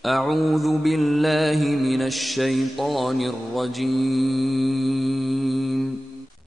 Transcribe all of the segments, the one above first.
A'udzu billahi minasyaitonir rajim.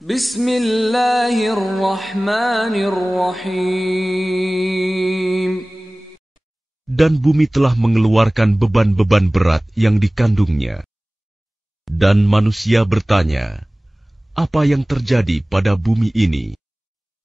Bismillahirrahmanirrahim. Dan bumi telah mengeluarkan beban-beban berat yang dikandungnya. Dan manusia bertanya, apa yang terjadi pada bumi ini?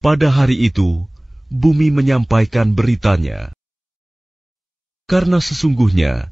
Pada hari itu, bumi menyampaikan beritanya karena sesungguhnya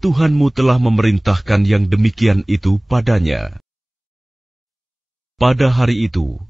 Tuhanmu telah memerintahkan yang demikian itu padanya. Pada hari itu,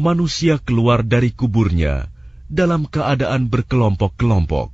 manusia keluar dari kuburnya dalam keadaan berkelompok-kelompok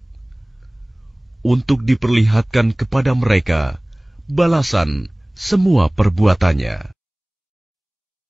untuk diperlihatkan kepada mereka balasan semua perbuatannya.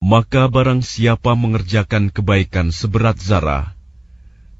Maka barang siapa mengerjakan kebaikan seberat zarah,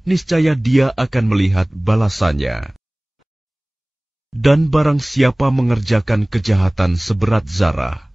niscaya dia akan melihat balasannya. Dan barang siapa mengerjakan kejahatan seberat zarah,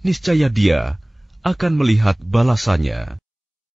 niscaya dia akan melihat balasannya.